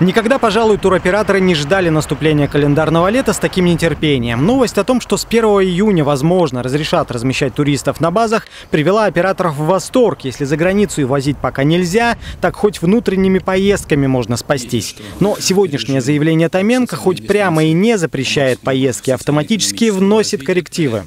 Никогда, пожалуй, туроператоры не ждали наступления календарного лета с таким нетерпением. Новость о том, что с 1 июня, возможно, разрешат размещать туристов на базах, привела операторов в восторг. Если за границу и возить пока нельзя, так хоть внутренними поездками можно спастись. Но сегодняшнее заявление Томенко хоть прямо и не запрещает поездки, автоматически вносит коррективы.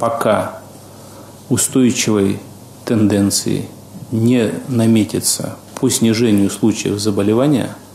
Пока устойчивой тенденции не наметится по снижению случаев заболевания –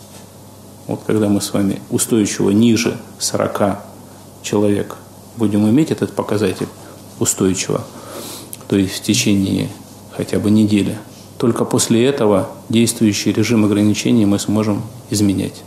вот когда мы с вами устойчиво ниже 40 человек будем иметь этот показатель устойчиво, то есть в течение хотя бы недели, только после этого действующий режим ограничений мы сможем изменять.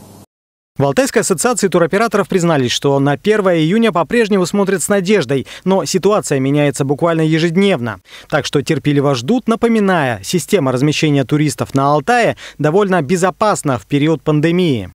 В Алтайской ассоциации туроператоров признались, что на 1 июня по-прежнему смотрят с надеждой, но ситуация меняется буквально ежедневно. Так что терпеливо ждут, напоминая, система размещения туристов на Алтае довольно безопасна в период пандемии.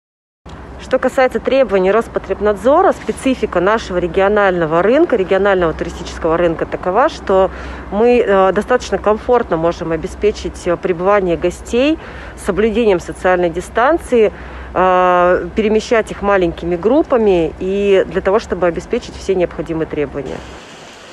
Что касается требований Роспотребнадзора, специфика нашего регионального рынка, регионального туристического рынка такова, что мы э, достаточно комфортно можем обеспечить э, пребывание гостей с соблюдением социальной дистанции, э, перемещать их маленькими группами и для того, чтобы обеспечить все необходимые требования.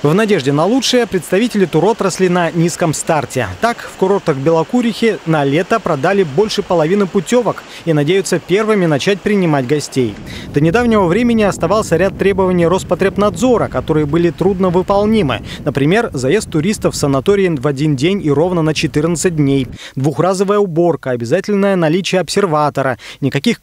В надежде на лучшее представители туротрасли на низком старте. Так, в курортах Белокурихи на лето продали больше половины путевок и надеются первыми начать принимать гостей. До недавнего времени оставался ряд требований Роспотребнадзора, которые были трудно выполнимы. Например, заезд туристов в санаторий в один день и ровно на 14 дней, двухразовая уборка, обязательное наличие обсерватора, никаких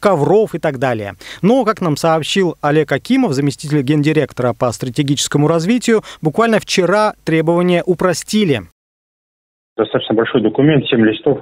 ковров и так далее. Но, как нам сообщил Олег Акимов, заместитель гендиректора по стратегическому развитию, Буквально вчера требования упростили. Достаточно большой документ, 7 листов,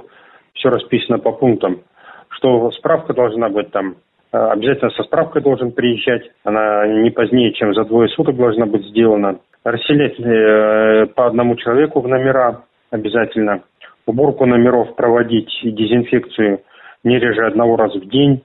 все расписано по пунктам. Что справка должна быть там, э, обязательно со справкой должен приезжать, она не позднее, чем за двое суток должна быть сделана. Расселять э, по одному человеку в номера обязательно. Уборку номеров проводить дезинфекцию не реже одного раза в день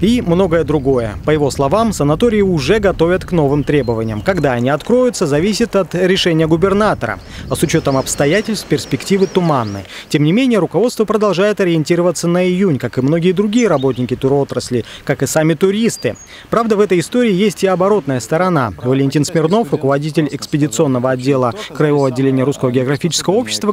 и многое другое. По его словам, санатории уже готовят к новым требованиям. Когда они откроются, зависит от решения губернатора. А с учетом обстоятельств перспективы туманны. Тем не менее, руководство продолжает ориентироваться на июнь, как и многие другие работники туротрасли, как и сами туристы. Правда, в этой истории есть и оборотная сторона. Валентин Смирнов, руководитель экспедиционного отдела Краевого отделения Русского географического общества,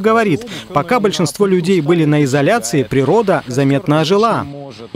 говорит, пока большинство людей были на изоляции, природа заметно ожила.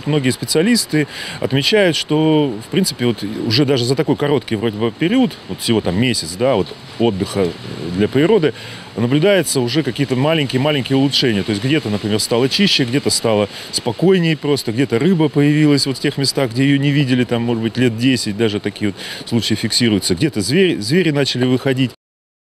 Многие специалисты отмечают, что, в принципе, вот уже даже за такой короткий вроде бы период, вот всего там месяц, да, вот отдыха для природы, наблюдается уже какие-то маленькие-маленькие улучшения. То есть где-то, например, стало чище, где-то стало спокойнее просто, где-то рыба появилась вот в тех местах, где ее не видели, там, может быть, лет 10 даже такие вот случаи фиксируются. Где-то звери, звери начали выходить.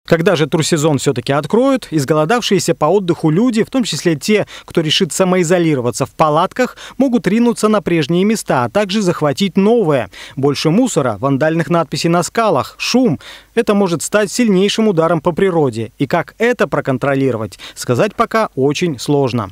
Когда же турсезон все-таки откроют, изголодавшиеся по отдыху люди, в том числе те, кто решит самоизолироваться в палатках, могут ринуться на прежние места, а также захватить новое. Больше мусора, вандальных надписей на скалах, шум. Это может стать сильнейшим ударом по природе. И как это проконтролировать, сказать пока очень сложно.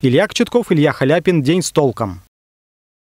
Илья Кочетков, Илья Халяпин. День с толком.